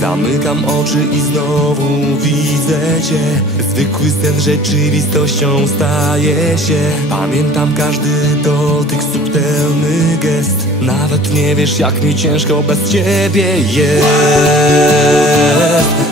Zamykam oczy i znowu widzę Cię. Zwykły sen rzeczywistością staje się. Pamiętam każdy dotyk, subtelny gest. Nawet nie wiesz jak mi ciężko bez Ciebie jest.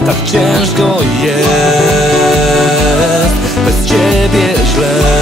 Tak ciężko jest. Bez Ciebie źle.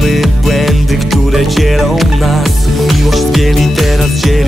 Mamy błędy, które dzielą nas. Miłość z bieli teraz dzieli.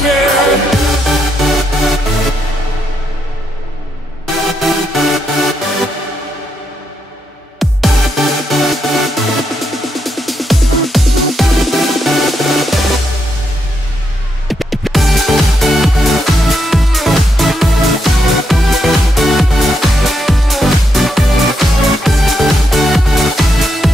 baby.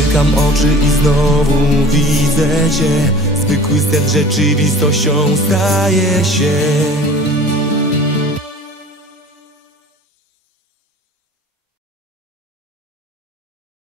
Zamykam oczy i znowu widzę Cię. Zwykły sen rzeczywistością staje się.